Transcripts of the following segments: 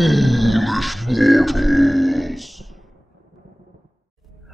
All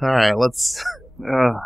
right, let's. Ugh. Uh.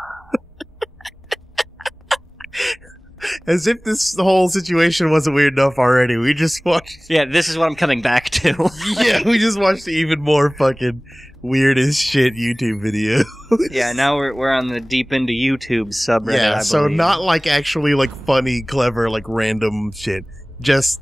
As if this whole situation wasn't weird enough already, we just watched. Yeah, this is what I'm coming back to. Yeah, we just watched even more fucking weird as shit YouTube video. yeah, now we're we're on the deep into YouTube subreddit. yeah, so not like actually like funny, clever, like random shit. Just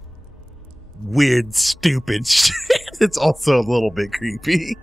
weird, stupid shit. It's also a little bit creepy.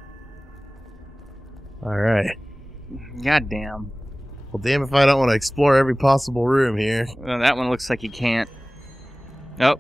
All right. God damn. Well, damn if I don't want to explore every possible room here. Well, that one looks like you can't. Oh,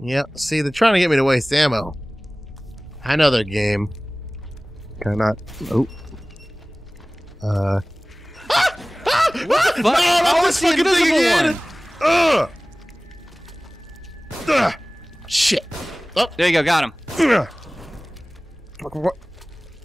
Yep. See, they're trying to get me to waste ammo. I know their game. Can I not? Oh. Uh. Ah! Ah! What the fuck? No, not Oh, this fucking thing again! one. Ugh! Ugh! Shit. Oh, there you go. Got him. Ugh! Fuck, what?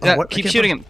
Yeah, what? Keep can't shooting him.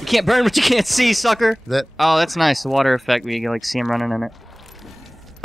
You can't burn what you can't see, sucker. That. Oh, that's nice. The water effect where you can like see him running in it.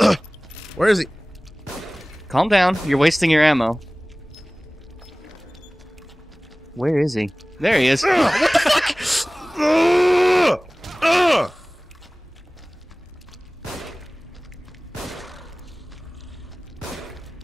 Where is he? Calm down. You're wasting your ammo. Where is he? There he is. Ugh, what the fuck? Uh, uh. Ugh! Ugh!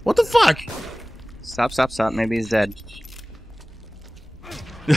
What the fuck? Stop, stop, stop. Maybe he's dead. yeah,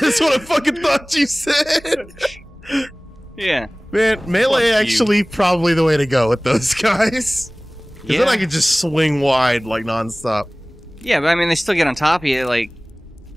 that's what I fucking thought you said. Yeah. Man, melee Fuck you. actually probably the way to go with those guys. Because Yeah. then I could just swing wide like nonstop. yeah, but I mean, they still get on top of you. Like,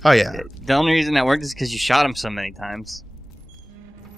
Oh yeah, the only reason that worked is because you shot him so many times.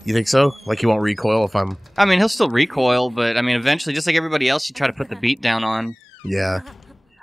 you think so? Like he won't recoil if I'm? I mean, he'll still recoil, but I mean, eventually, just like everybody else, you try to put the beat down on. Yeah.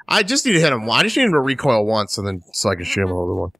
I just need to hit him. I just need him to recoil once, and then so I can shoot him a little more.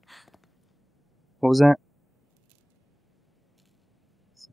What was that?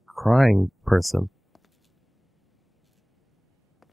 Crying person.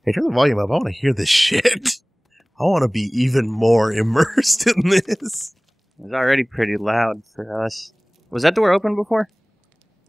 Hey, turn the volume up. I want to hear this shit. I want to be even more immersed in this. It was already pretty loud for us. Was that door open before?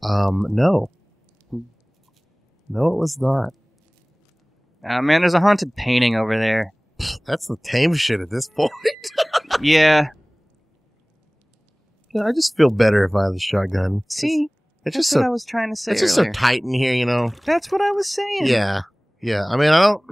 Um, no. No, it was not. Uh, man, there's a haunted painting over there. That's the tame shit at this point. Yeah. Yeah, I just feel better if I have the shotgun. See, It's that's just what so I was trying to say it's just so tight in here, you know. that's what I was saying. Yeah, yeah. I mean, I don't,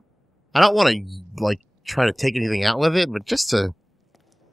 I don't want to like try to take anything out with it, but just to,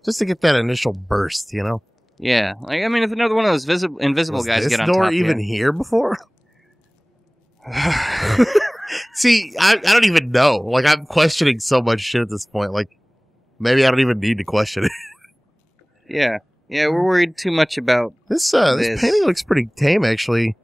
just to get that initial burst, you know. Yeah. Like, I mean, if another one of those visible, invisible Was guys get on door top, even yeah. here before? See, I, I don't even know. Like, I'm questioning so much shit at this point. Like, maybe I don't even need to question it. Yeah. Yeah, we're worried too much about. This uh, this This. painting looks pretty tame, actually.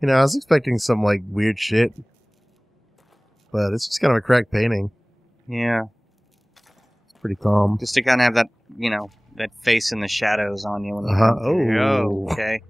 You know, I was expecting some like weird shit, but it's just kind of a cracked painting. Yeah. It's pretty calm. Just to kind of have that, you know, that face in the shadows on you. When Uh-huh. Oh. Oh, okay.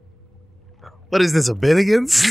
What is this, a Bennigan's?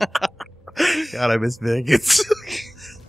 God, I miss Bennigan's.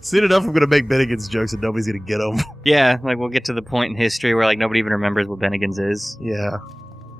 Soon enough, I'm gonna make Bennigan's jokes and nobody's gonna get them. Yeah, like we'll get to the point in history where like nobody even remembers what Bennigan's is. yeah,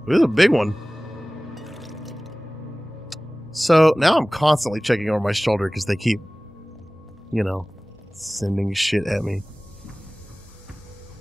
it was a big one. So now I'm constantly checking over my shoulder because they keep, you know, sending shit at me.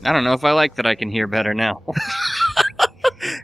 I don't know if I like that I can hear better now.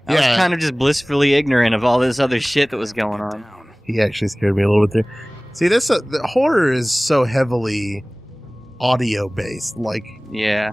I Yeah. was kind of just blissfully ignorant of all this other shit that was going on. He actually scared me a little bit there. See, this uh, the horror is so heavily audio based. Like, Yeah.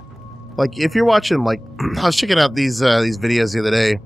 like if you're watching, like, I was checking out these uh, these videos the other day,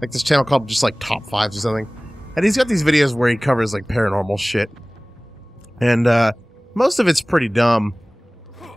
like this channel called just like Top Fives or something, and he's got these videos where he covers like paranormal shit, and uh, most of it's pretty dumb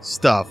stuff,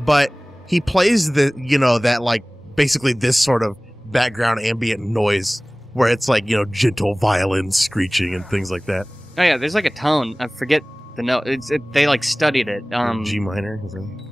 but he plays the you know that like basically this sort of background ambient noise where it's like you know gentle violin screeching and things like that. Oh yeah, there's like a tone. I forget the note. It's it, they like studied it. Um, G minor.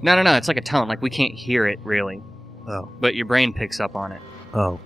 no, no, no. It's like a tone. Like we can't hear it really, Oh, but your brain picks up on it. oh,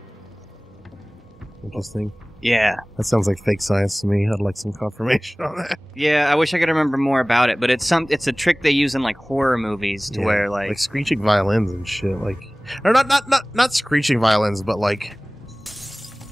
interesting. Yeah. That sounds like fake science to me. I'd like some confirmation on that. Yeah, I wish I could remember more about it, but it's some it's a trick they use in like horror movies to Yeah, where like, like screeching violins and shit. Like, or not, not, not, not screeching violins, but like,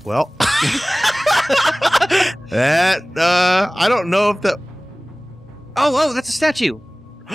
well, that uh, I don't know if that. Oh, oh, that's a statue.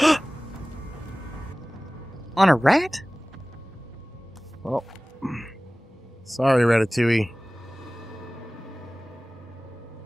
On a rat? Well, sorry, Ratatouille.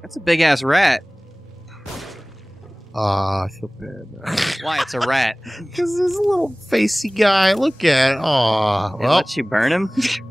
That's a big ass rat. Ah, I feel bad. Why? It's a rat. Because this little facey guy. Look at. It Well, lets you burn him?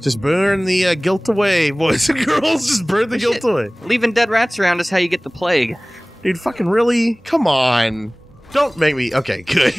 just burn the uh, guilt away, boys and girls. Just burn the guilt away. Leaving dead rats around is how you get the plague. Dude, fucking really? Come on. Don't make me. Okay, good.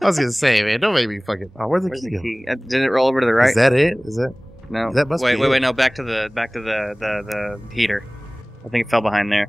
I was gonna say, man, don't make me fucking. Oh, where'd the Where's key the go? key? Uh, Did it roll over to the right? Is that it? Is that? no. that must wait, be wait, it. wait. No, back to the back to the the the heater. I think it fell behind there.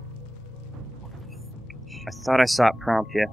I thought I saw it prompt you.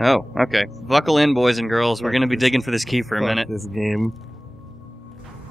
Oh, okay. Buckle in, boys and girls. We're gonna be digging for this key for a Fuck minute. This game.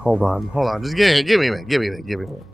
Hold on, hold on. Just give me, give me a minute. Give me a minute. Give me a minute.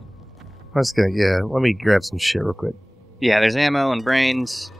I'm just gonna, yeah. Let me grab some shit real quick. Yeah, there's ammo and brains.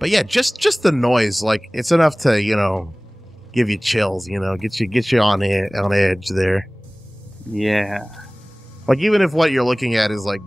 But yeah, just just the noise, like it's enough to you know give you chills. You know, get you get you on on edge there. Yeah. Like even if what you're looking at is like,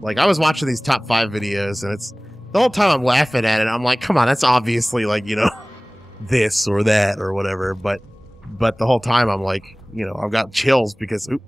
like I was watching these top five videos, and it's the whole time I'm laughing at it. I'm like, come on, that's obviously like you know this or that or whatever. But but the whole time I'm like, you know, I've got chills because oop,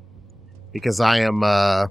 because I am uh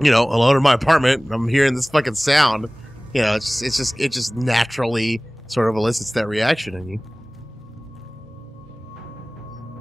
you know alone in my apartment. I'm hearing this fucking sound. You know, it's just, it's just it just naturally sort of elicits that reaction in you.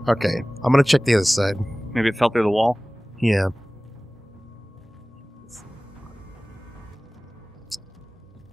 Okay, I'm gonna check the other side. Maybe it fell through the wall. Yeah.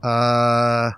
Uh,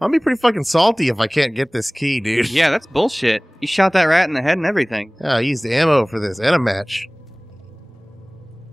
I'll be pretty fucking salty if I can't get this key, dude. Yeah, that's bullshit. You shot that rat in the head and everything. Yeah, I used ammo for this and a match.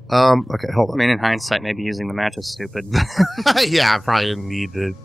Um, okay, hold on. I mean, in hindsight, maybe using the match is stupid. yeah, I probably didn't need to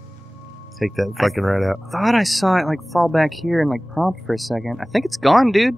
take that fucking rat out. thought I saw it like fall back here and like prompt for a second. I think it's gone, dude.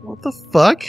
What the fuck?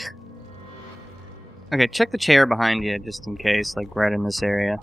Okay, check the chair behind you just in case, like right in this area.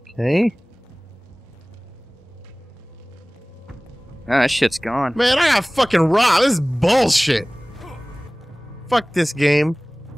Okay. Ah, that shit's gone. Man, I got fucking robbed. This is bullshit. Fuck this game.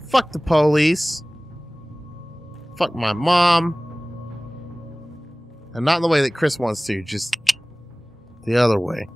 Fuck the police. Fuck my mom. And not in the way that Chris wants to, just the other way.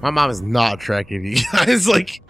My mom is not attractive, you guys. Like,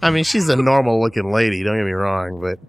I mean, she's a normal looking lady, don't get me wrong, but,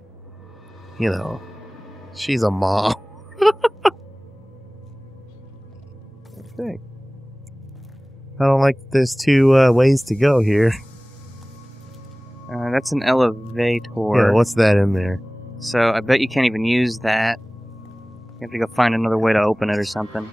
you know, she's a mom. okay. I don't like there's two uh, ways to go here. Uh, that's an elevator. Yeah, what's that in there? so I bet you can't even use that. You have to go find another way to open it or something.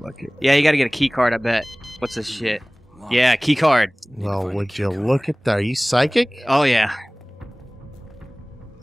Bucket. Yeah, you gotta get a key card, I bet. What's this shit? Yeah, key card. Well, would you look at that? Are you psychic? Oh, yeah.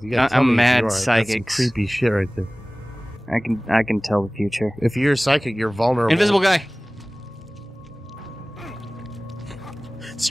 You gotta I- tell I'm me if mad you are. That's some psychics. creepy shit right there. I can I can tell the future. If you're psychic, you're vulnerable. Invisible guy.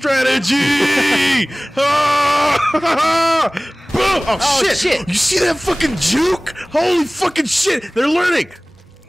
Strategy. Ah! Boom! Oh, Oh, shit. shit. You see that fucking juke? Holy fucking shit! They're learning.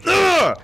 Ugh!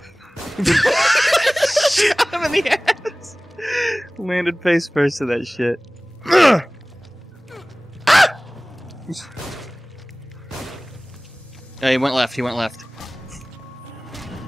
Shot him in the ass. Landed face first to that shit. Ugh! Oh, he went left. He went left.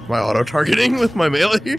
My auto targeting with my melee here.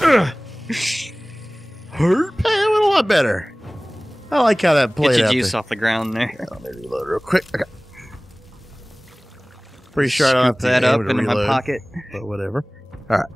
Ugh. Hurt? Hey, I went a lot better. I like how that played Get your out juice there. off the ground there. Let me reload real quick. Okay. Pretty sure I don't have to that up to into my pocket. but whatever. All right.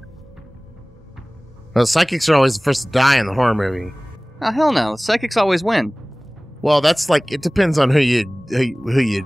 Well, psychics are always the first to die in the horror movie. Oh hell no! Psychics always win. Well, that's like it depends on who you who, you- who you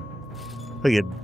who you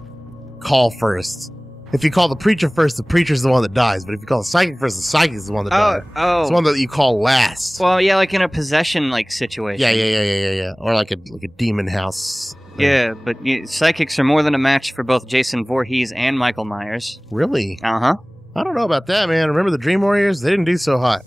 call first. If you call the preacher first, the preacher's the one that dies. But if you call the psychic first, the psychic's the one that Oh, dies. It's the oh. one that you call last. Well, yeah, like in a possession like situation. yeah, yeah, yeah, yeah, yeah, yeah. Or like a like a demon house. thing. Yeah, but you, psychics are more than a match for both Jason Voorhees and Michael Myers. Really? Uh huh. I don't know about that, man. Remember the Dream Warriors? They didn't do so hot.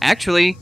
Actually,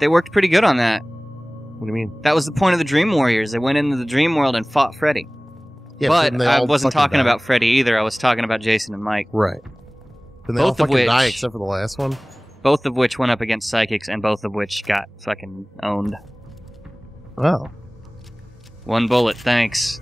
they worked pretty good on that. What do you mean? That was the point of the Dream Warriors. They went into the Dream world and fought Freddy. Yeah, but I wasn't talking died. about Freddy either. I was talking about Jason and Mike, right. They Both all of which- die except for the last one. both of which went up against psychics, and both of which got fucking owned. Oh, One bullet, thanks.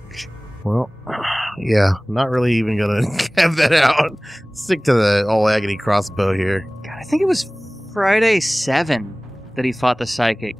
well, yeah. Not really even gonna have that out. Stick to the all agony crossbow here. God, I I think it was Friday 7 that he fought the psychic.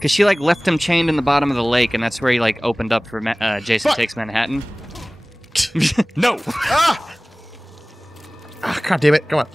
Because she, like, left him chained in the bottom of the lake, and that's where he, like, opened up for Ma- uh, Jason Fuck. Takes Manhattan. no! Ah! Ah, God damn it. Come on.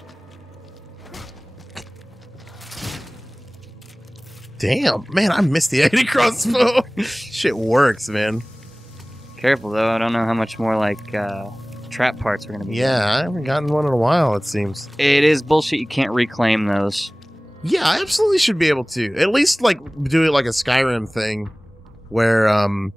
Damn. Man, I missed the Agony crossbow. Shit works, man. Careful, though. I don't know how much more, like, uh, trap parts are going to be. Yeah, I haven't gotten one in a while, it seems. It is bullshit. You can't reclaim those. Yeah, I absolutely should be able to. At least, like, do it like a Skyrim thing where, um,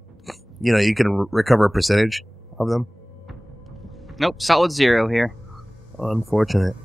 you know, you can re- recover a percentage of them. Nope, solid zero here. Unfortunate.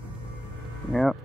Yep.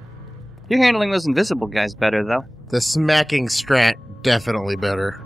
You're handling those invisible guys better, though. The smacking strat, definitely better.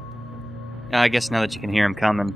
Uh, I guess now that you can hear him coming.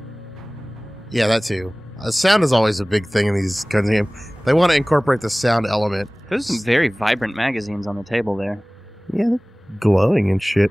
Yeah, that too. Uh, sound is always a big thing in these kinds of games. They want to incorporate the sound element. There's some very vibrant magazines on the table there. Yeah, glowing and shit.